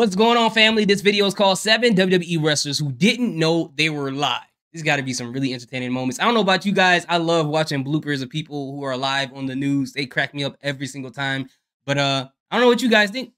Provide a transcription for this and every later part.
What's going on, family? This video is called Seven WWE Wrestlers Who Didn't Know They Were Live. There's got to be some really entertaining moments. I don't know about you guys. I love watching bloopers of people who are live on the news. They crack me up every single time. But uh, I don't know what you guys think.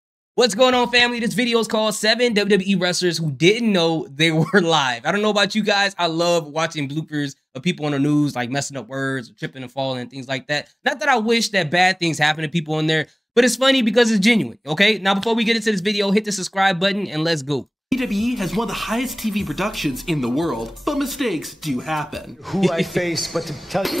What's going on, family? This video is called Seven WWE Wrestlers Who Didn't Know They Were Live. I don't know about you guys. I love watching bloopers of people on the news, like messing up words, or tripping and falling, and things like that. Not that I wish that bad things happen to people in there, but it's funny because it's genuine, okay? Now, before we get into this video, hit the subscribe button and let's go. WWE has one of the highest TV productions in the world, but mistakes do happen. Who I face, but to tell you,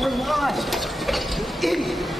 we're live. You idiot.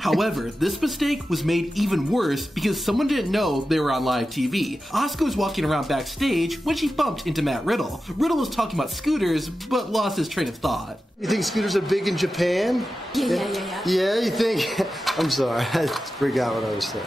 However, this mistake was made even worse because someone didn't know they were on live TV. Asuka was walking around backstage when she bumped into Matt Riddle. Riddle was talking about scooters, but lost his train of thought. You think scooters are big in Japan? Yeah, yeah, yeah, yeah. Yeah, you think? I'm sorry, I forgot what I was saying.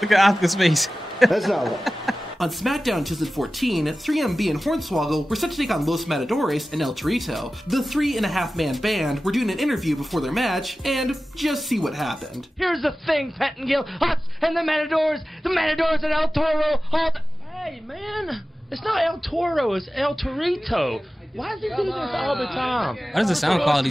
Look at Asuka's face. That's not what. On SmackDown in 2014, 3MB and Hornswoggle were set to take on Los Matadores and El Torito. The three and a half man band were doing an interview before their match, and just see what happened. Here's the thing, Pettingill, us and the Matadors, the Matadors and El Toro, all. Hey, man, it's not El Toro, it's El Torito. Why does he do this all the time? Why does the sound quality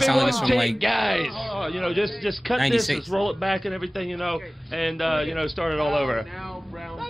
sound like it's from like guys? Oh, you know, just just cut 96. this, just roll it back and everything, you know, and uh, you know, start it all over. No, no, no.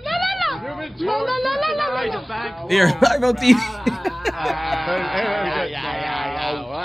No, no, no, no, no, no. here live on TV?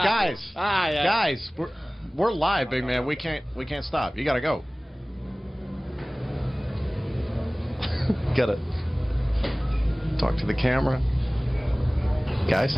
guys, guys, we're we're live, big man. We can't we can't stop. You gotta go. gotta talk to the camera, guys.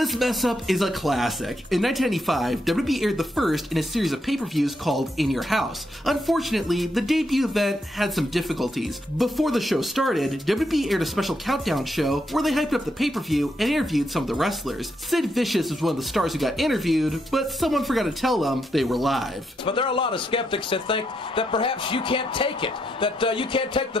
This mess up is a classic. In 1995, WWE aired the first in a series of pay-per-views called In Your House. Unfortunately, the debut event had some difficulties. Before the show started, WWE aired a special countdown show where they hyped up the pay-per-view and interviewed some of the wrestlers. Sid Vicious was one of the stars who got interviewed, but someone forgot to tell them they were live. But there are a lot of skeptics that think that perhaps you can't take it, that uh, you can't take the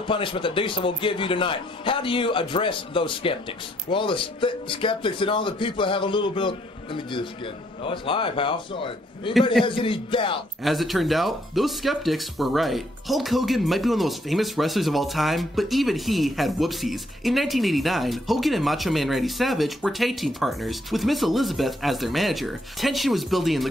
punishment that Diesel will give you tonight. How do you address those skeptics? Well, the st- skeptics and all the people have a little bit of. Let me do this again. Oh, it's live, Hal. Sorry. Anybody has any doubt? As it turned out, those skeptics were right. Hulk Hogan might be one of the most famous wrestlers of all time, but even he had whoopsies. In 1989, Hogan and Macho Man Randy Savage were tag team partners, with Miss Elizabeth as their manager. Tension was building in the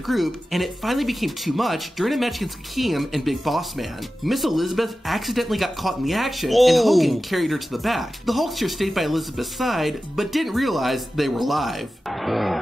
group, and it finally became too much during a match against Akeem and Big Boss Man. Miss Elizabeth accidentally got caught in the action, and. Hogan carried her to the back. The Hulkster stayed by Elizabeth's side, but didn't realize they were live. Oh God, thank God.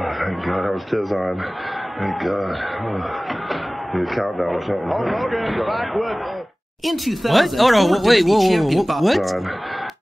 Oh, thank God. I was tears on. Thank God. Oh, need a countdown or something. Hogan back with. In 2000, What? Hold on, former wait, whoa, whoa, whoa, what? God.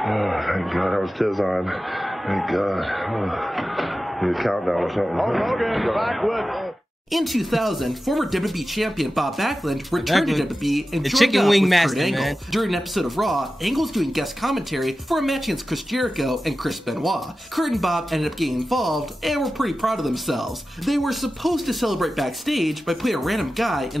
Oh, thank God. I was tears on. Thank God. Oh, need a countdown or something. Hogan back with. In 2000, former WWE champion Bob Backlund returned to WWE and The joined chicken up wing with master, Kurt Angle. man. During an episode of Raw, Angle was doing guest commentary for a match against Chris Jericho and Chris Benoit. Kurt and Bob ended up getting involved and were pretty proud of themselves. They were supposed to celebrate backstage by putting a random guy in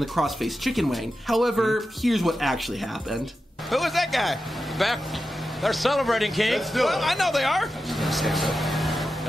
the crossface chicken wing. However, hmm. here's what actually happened. Who is that guy? Back. They're celebrating, King. Let's do well, it. I know they are.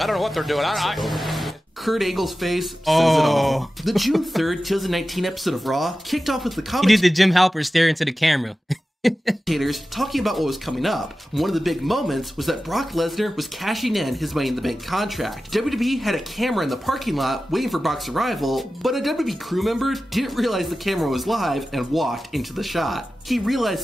I don't know what they're doing. I, I, Kurt Angle's face says Oh. it all. Oh. The June 3rd, 2019 episode of Raw kicked off with the He did the Jim Halpert stare into the camera. commentators talking about what was coming up. One of the big moments was that Brock Lesnar was cashing in his Money in the Bank contract. WWE had a camera in the parking lot waiting for Brock's arrival, but a WWE crew member didn't realize the camera was live and walked into the shot. He realized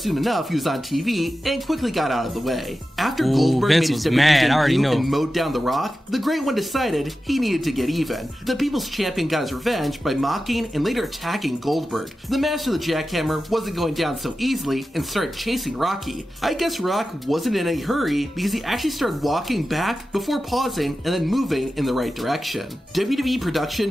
soon enough he was on TV and quickly got out of the way. After Ooh, Goldberg Vince made his was WWE mad, I already debut know. and mowed down The Rock, the Great One decided he needed to get even. The People's Champion got his revenge by mocking and later attacking Goldberg. The Master of the Jackhammer wasn't going down so easily and started chasing Rocky. I guess Rock wasn't in a hurry because he actually started walking back before pausing and then moving in the right direction. WWE production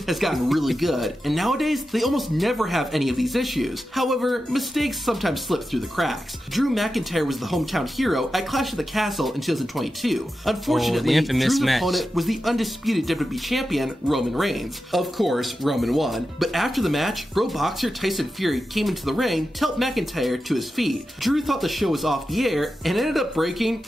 has gotten really good, and nowadays they almost never have any of these issues. However, mistakes sometimes slip through the cracks. Drew McIntyre was the hometown hero at Clash of the Castle in 2022. Unfortunately, infamous Drew's match. opponent was the undisputed WWE champion, Roman Reigns. Of course, Roman won. But after the match, pro boxer Tyson Fury came into the ring to help McIntyre to his feet. Drew thought the show was off the air and ended up breaking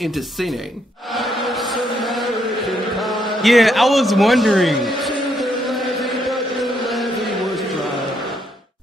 into singing. Yeah, I was wondering.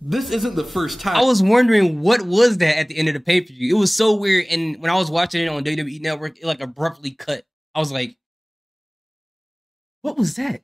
This isn't the first time. I was wondering what was that at the end of the pay per view. It was so weird, and when I was watching it on WWE Network, it like abruptly cut. I was like, "What was that?"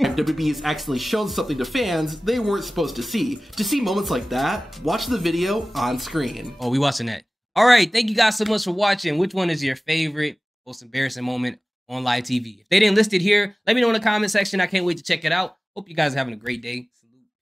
WWE has accidentally shown something to fans they weren't supposed to see. To see moments like that, watch the video on screen. Oh, we watching that. All right, thank you guys so much for watching. Which one is your favorite, most embarrassing moment on live TV? If they didn't list it here, let me know in the comment section. I can't wait to check it out. Hope you guys are having a great day.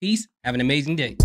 Peace. Have an amazing day.